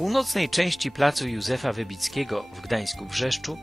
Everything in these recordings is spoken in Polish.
północnej części placu Józefa Wybickiego w Gdańsku-Wrzeszczu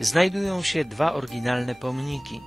znajdują się dwa oryginalne pomniki,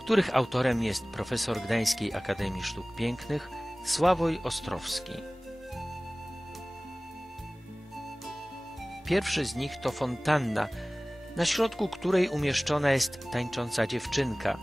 których autorem jest profesor Gdańskiej Akademii Sztuk Pięknych Sławoj Ostrowski. Pierwszy z nich to fontanna, na środku której umieszczona jest tańcząca dziewczynka.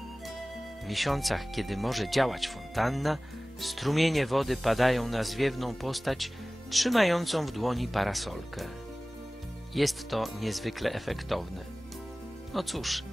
W miesiącach, kiedy może działać fontanna, strumienie wody padają na zwiewną postać trzymającą w dłoni parasolkę. Jest to niezwykle efektowne. No cóż,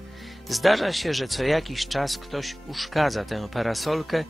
zdarza się, że co jakiś czas ktoś uszkadza tę parasolkę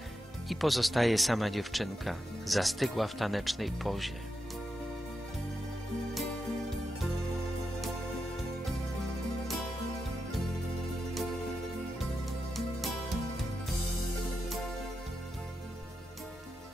i pozostaje sama dziewczynka, zastygła w tanecznej pozie.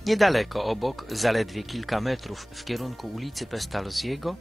Niedaleko obok, zaledwie kilka metrów w kierunku ulicy Pestalozziego,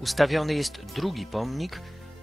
ustawiony jest drugi pomnik,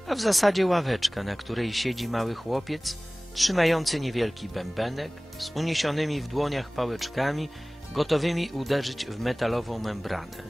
a w zasadzie ławeczka, na której siedzi mały chłopiec, trzymający niewielki bębenek, z uniesionymi w dłoniach pałeczkami, gotowymi uderzyć w metalową membranę.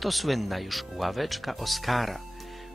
To słynna już ławeczka Oskara,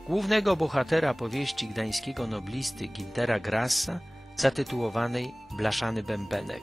głównego bohatera powieści gdańskiego noblisty Gintera Grassa, zatytułowanej Blaszany Bębenek.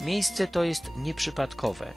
Miejsce to jest nieprzypadkowe,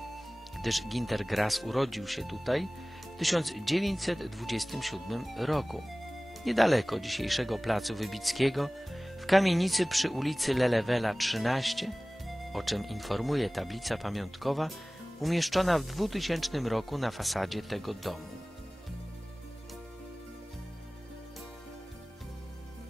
gdyż Ginter Grass urodził się tutaj w 1927 roku, niedaleko dzisiejszego placu Wybickiego, w kamienicy przy ulicy Lelewela 13, o czym informuje tablica pamiątkowa umieszczona w 2000 roku na fasadzie tego domu.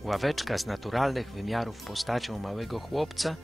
Ławeczka z naturalnych wymiarów postacią małego chłopca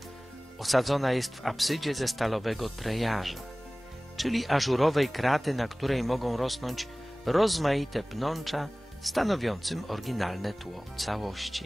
osadzona jest w apsydzie ze stalowego trejarza, czyli ażurowej kraty, na której mogą rosnąć rozmaite pnącza stanowiącym oryginalne tło całości.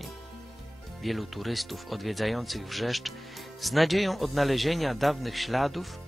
Wielu turystów odwiedzających Wrzeszcz z nadzieją odnalezienia dawnych śladów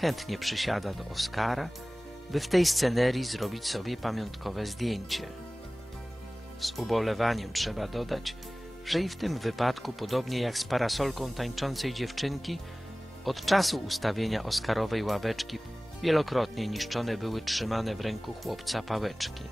chętnie przysiada do Oskara, by w tej scenerii zrobić sobie pamiątkowe zdjęcie. Z ubolewaniem trzeba dodać, że i w tym wypadku, podobnie jak z parasolką tańczącej dziewczynki, od czasu ustawienia Oskarowej ławeczki wielokrotnie niszczone były trzymane w ręku chłopca pałeczki.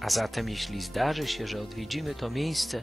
A zatem jeśli zdarzy się, że odwiedzimy to miejsce,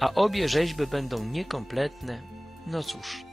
a obie rzeźby będą niekompletne, no cóż,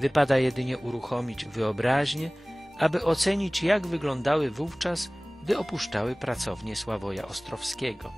wypada jedynie uruchomić wyobraźnię, aby ocenić jak wyglądały wówczas, gdy opuszczały pracownię Sławoja Ostrowskiego.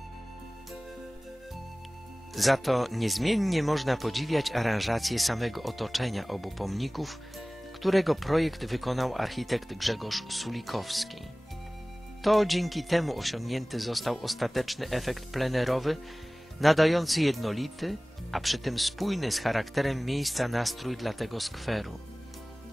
Za to niezmiennie można podziwiać aranżację samego otoczenia obu pomników, którego projekt wykonał architekt Grzegorz Sulikowski. To dzięki temu osiągnięty został ostateczny efekt plenerowy, nadający jednolity, a przy tym spójny z charakterem miejsca nastrój dla tego skweru.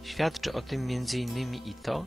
Świadczy o tym m.in. i to,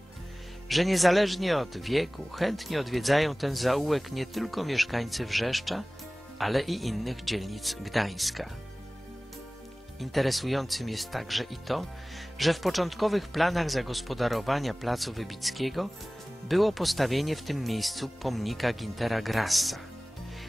że niezależnie od wieku chętnie odwiedzają ten zaułek nie tylko mieszkańcy Wrzeszcza, ale i innych dzielnic Gdańska. Interesującym jest także i to, że w początkowych planach zagospodarowania Placu Wybickiego było postawienie w tym miejscu pomnika Gintera Grassa.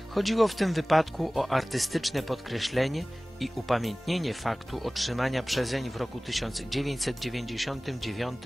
Chodziło w tym wypadku o artystyczne podkreślenie i upamiętnienie faktu otrzymania przezeń w roku 1999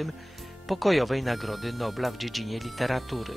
pokojowej Nagrody Nobla w dziedzinie literatury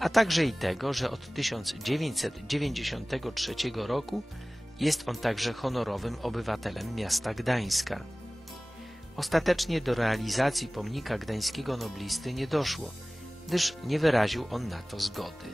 a także i tego, że od 1993 roku jest on także honorowym obywatelem miasta Gdańska. Ostatecznie do realizacji pomnika gdańskiego noblisty nie doszło, gdyż nie wyraził on na to zgody.